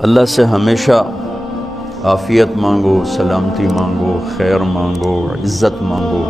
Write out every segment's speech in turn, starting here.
अल्लाह से हमेशा आफ़ियत मांगो, सलामती मांगो, खैर मांगो, इज़्ज़त मांगो।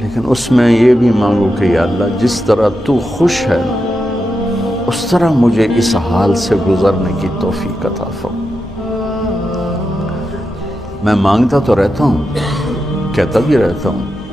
लेकिन उसमें ये भी मांगो कि अल्लाह, जिस तरह तू खुश है, उस तरह मुझे इस हाल से गुज़रने की तोफ़ी अता फरमा। मैं माँगता तो रहता हूँ, कहता भी रहता हूँ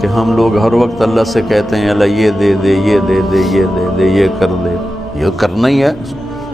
कि हम लोग हर वक्त अल्लाह से कहते हैं, अल्लाह, ये दे दे, ये दे दे, ये दे दे, ये कर दे ये करना ही है।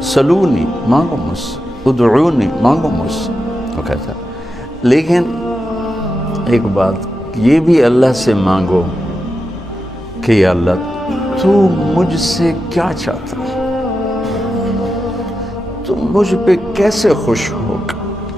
सलूनी, मांगो मुझसे उदरूनी, मांगो मुझसे वो कहता लेकिन एक बात, ये भी अल्लाह से मांगो कि अल्लाह, तू मुझसे क्या चाहता है? तू मुझ पे कैसे खुश हो?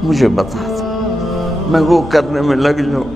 मुझे बता दे। मैं वो करने में लग जाऊँ।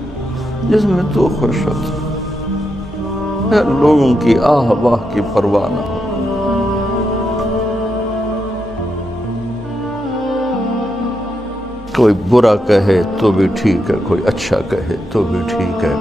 जिसमें तू खुश होता लोगों की आह वाह की परवाह ना हो। कोई बुरा कहे तो भी ठीक है, कोई अच्छा कहे तो भी ठीक है।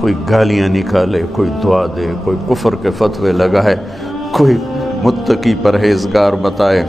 कोई गालियाँ निकाले, कोई दुआ दे, कोई कुफर के फतवे लगाए, कोई मुत्तकी परहेजगार बताए।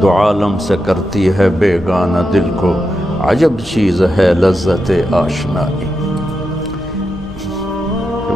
दो आलम से करती है बेगाना दिल को। अजब चीज़ है लज्जत आशनाई।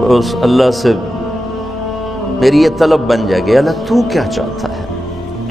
उस अल्लाह से मेरी ये तलब बन जाएगी। अल्लाह, तू क्या चाहता है?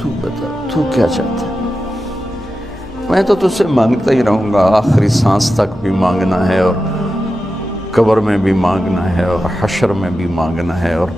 तू बता, तू क्या चाहता है? मैं तो तुझसे माँगता ही रहूँगा। आखिरी सांस तक भी मांगना है और कबर में भी मांगना है और हशर में भी मांगना है और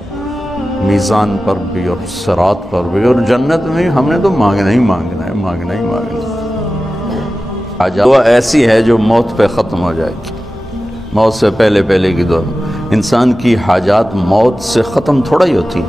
मीज़ान पर भी और सरात पर भी और जन्नत में हमने तो मांगना ही मांगना है, मांगना ही मांगना आज दुआ ऐसी है जो मौत पे ख़त्म हो जाएगी मौत से पहले पहले की दुआ। इंसान की हाजात मौत से ख़त्म थोड़ा ही होती।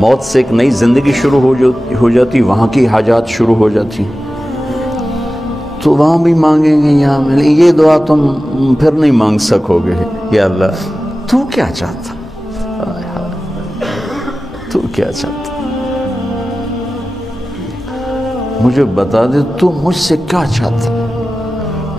मौत से एक नई ज़िंदगी शुरू हो जो हो जाती, वहाँ की हाजात शुरू हो जाती। तो वहाँ भी मांगेंगे यहाँ में ये दुआ तुम फिर नहीं मांग सकोगे, या अल्लाह। तू क्या चाहता? तू क्या चाहता? मुझे बता दे, तू मुझसे क्या चाहता?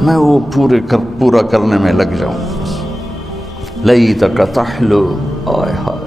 मैं वो पूरे कर, पूरा करने में लग जाऊँ। लई तक तहलो, आय हाय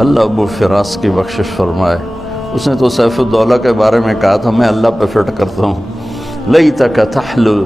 अल्लाह अबू फिरास की बख्शिश फरमाए। उसने तो सैफुद्दौला के बारे में कहा था, मैं अल्लाह पे फिट करता हूँ। लई तक तहलो,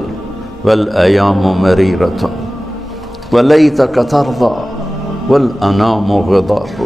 वल अयाम मरी रतन वलई तक वल अनाम गदाब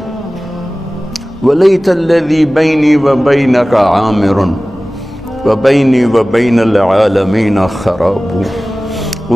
वलईत लदी बैनी व बैन का आमिर व बैनी व बैन आलमीन खराबू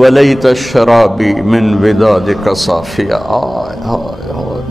वलईत शराबी मिन विदाद का साफिया आय हाय हाय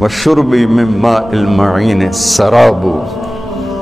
व शुरबी मिन माइन सराबू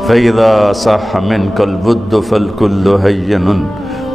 फ़ैदा साह मिन कल बुद्द फल कुल्लु हय्यन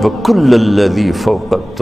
व कुल्ल लदी फ़ौक़त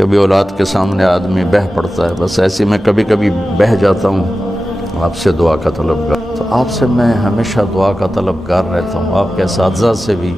कभी औलाद के सामने आदमी बह पड़ता है, बस ऐसे में कभी कभी बह जाता हूँ। आपसे दुआ का तलबगार। तो आपसे मैं हमेशा दुआ का तलब तलबगार रहता हूँ। आपके इस से भी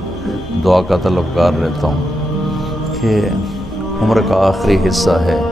दुआ का तलब तलबगार रहता हूँ कि उम्र का आखिरी हिस्सा है।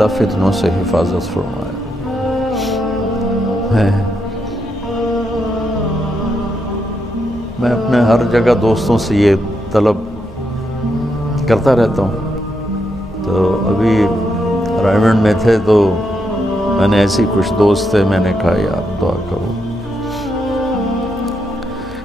अल्लाह फितनों से हिफाजत फरमाए मैं मैं अपने हर जगह दोस्तों से ये तलब करता रहता हूँ तो अभी रायमंड में थे तो मैंने ऐसे कुछ दोस्त थे मैंने कहा यार दुआ करो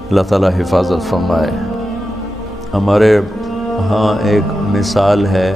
अल्लाह ताला हिफाजत फरमाए हमारे हाँ एक मिसाल है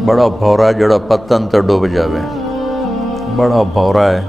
बड़ा भौरा जड़ा पत्तन ते डुब जावे। बड़ा भौरा है,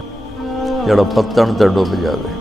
जड़ा पत्तन ते डुब जावे।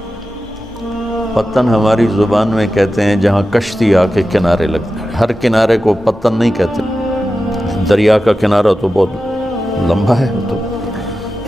पत्तन हमारी ज़ुबान में कहते हैं, जहाँ कश्ती आके किनारे लगते हैं। हर किनारे को पत्तन नहीं कहते। दरिया का किनारा तो बहुत लंबा है तो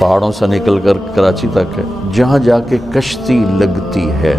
पहाड़ों से निकल कर कराची तक है। जहाँ जाके कश्ती लगती है।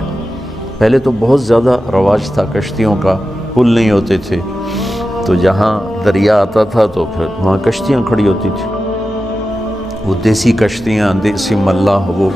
पहले तो बहुत ज़्यादा रवाज था कश्तियों का, पुल नहीं होते थे। तो जहाँ दरिया आता था तो फिर वहाँ कश्तियाँ खड़ी होती थी। वो देसी कश्तियाँ, देसी मल्लाह वो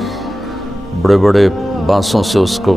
बड़े बड़े बांसों से उसको,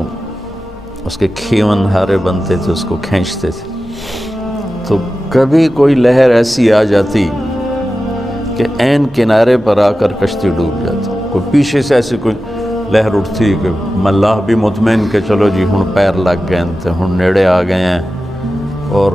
उसके खेवन हारे बनते थे, उसको खींचते थे। तो कभी कोई लहर ऐसी आ जाती कि एन किनारे पर आकर कश्ती डूब जाती। कोई पीछे से ऐसी कोई लहर उठती कि मल्लाह भी मुतमिन के, चलो जी हूँ पैर लग गए तो हूँ नेड़े आ गए हैं, और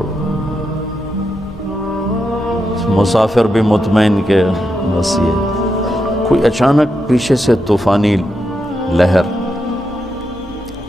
मुसाफिर भी मुतमिन के बस ये कोई अचानक पीछे से तूफ़ानी लहर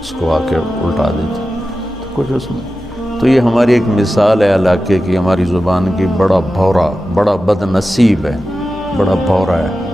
उसको आके उल्टा देती तो कुछ उसमें। तो ये हमारी एक मिसाल है इलाके की, हमारी ज़ुबान की, बड़ा भौरा, बड़ा बदनसीब है, बड़ा भौरा है।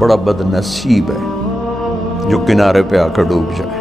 बड़ा बदनसीब है जो किनारे पे आकर डूब जाए।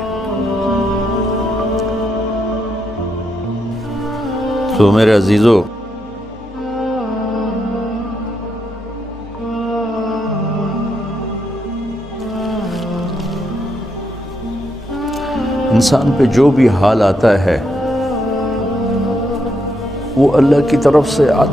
तो मेरे अजीज़ों इंसान पे जो भी हाल आता है वो अल्लाह की तरफ़ से आ,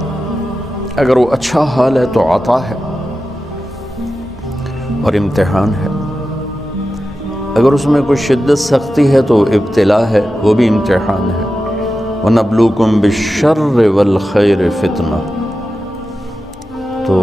अगर वो अच्छा हाल है तो आता है। और इम्तहान है। अगर उसमें कोई शिद्दत सख्ती है तो इब्तला है, वो भी इम्तहान है। व नबलूकुम बिशर वल खैर फितना। तो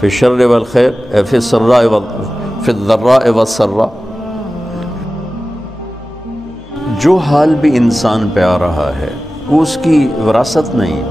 फिशर वल खैर फिसर्रा फिदर्रा वसर्रा जो हाल भी इंसान पे आ रहा है, वो उसकी विरासत नहीं,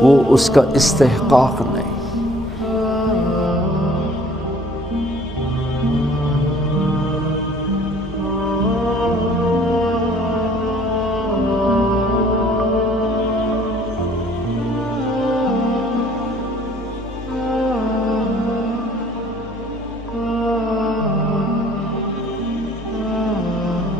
वो उसका इस्तेहकाक नहीं।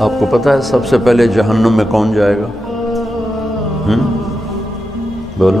आपको पता है सबसे पहले जहन्नुम में कौन जाएगा? हुँ? बोलो।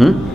हम्म?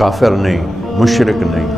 काफिर नहीं, मुशरक नहीं,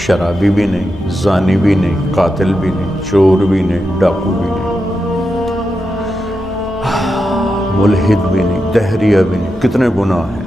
शराबी भी नहीं, जानी भी नहीं, कातिल भी नहीं, चोर भी नहीं, डाकू भी नहीं, मुलहिद भी नहीं, दहरिया भी नहीं, कितने गुनाह हैं।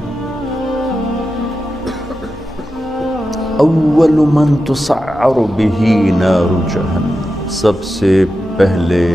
अव्वल मन तुसार बिही नारु जहन्नम, सबसे पहले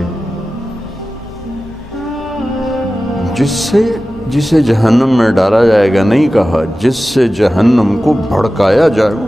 जिससे जिसे जहन्नम में डाला जाएगा नहीं कहा, जिससे जहन्नम को भड़काया जाएगा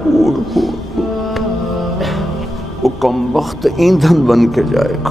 वो कम वक्त ईंधन बन के जाएगा।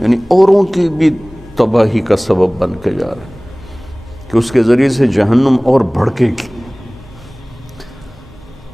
यानी औरों की भी तबाही का सबब बन के जा रहा है कि उसके ज़रिए से जहन्नम और भड़केगी।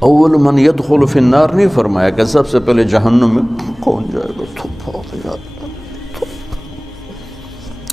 अव्वल मन यदखुल फिन्नार, नहीं फरमाया कि सबसे पहले जहन्नम में कौन जाएगा? थुप्पा जाता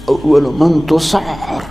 अव्वल मन तो सार।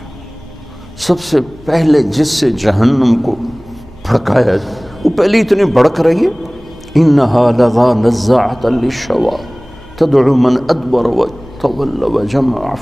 सबसे पहले जिससे जहन्नम को भड़काया जाए, वो पहले इतनी भड़क रही है। इन लगा नज़ात शवा तदु मन अदबर व तवल्ल व जमा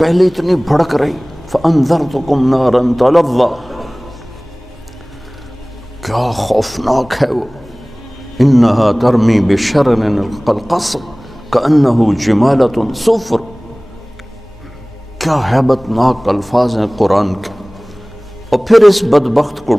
पहले इतनी भड़क रही फ़अंदर तो कुम नारन तलवा क्या खौफनाक है वो। इन्ना तरमी बेशरन कलकस का जमालत सुफर। क्या हैबतनाक अल्फाज हैं कुरान के? और फिर इस बदबख्त को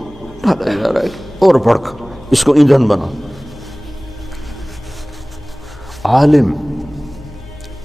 डाला जा रहा है और भड़क, इसको ईंधन बना। आलिम,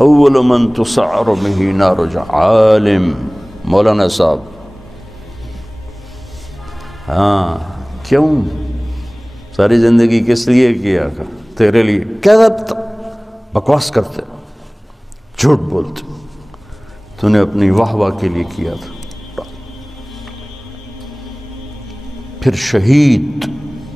अव्वल मन तुसार ही नारुजा आलिम, मौलाना साहब। हाँ क्यों? सारी ज़िंदगी किस लिए किया तेरे लिए। क्या बकवास करते, झूठ बोलते। तूने अपनी वाह वाह के लिए किया था। फिर शहीद,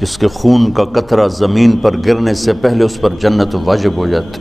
जिसके खून का कतरा ज़मीन पर गिरने से पहले उस पर जन्नत वाजिब हो जाती,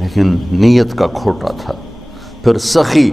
लेकिन नीयत का खोटा था। फिर सखी,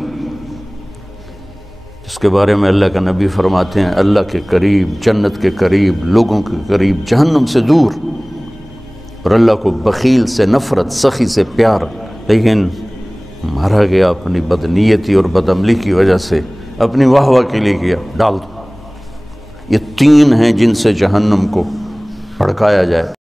जिसके बारे में अल्लाह का नबी फरमाते हैं, अल्लाह के करीब, जन्नत के करीब, लोगों के करीब, जहन्नम से दूर, और अल्लाह को बकील से नफ़रत, सखी से प्यार, लेकिन मारा गया अपनी बदनीयती और बदअमली की वजह से, अपनी वाह वाह के लिए किया, डाल दो। ये तीन हैं जिनसे जहन्नम को भड़काया जाए।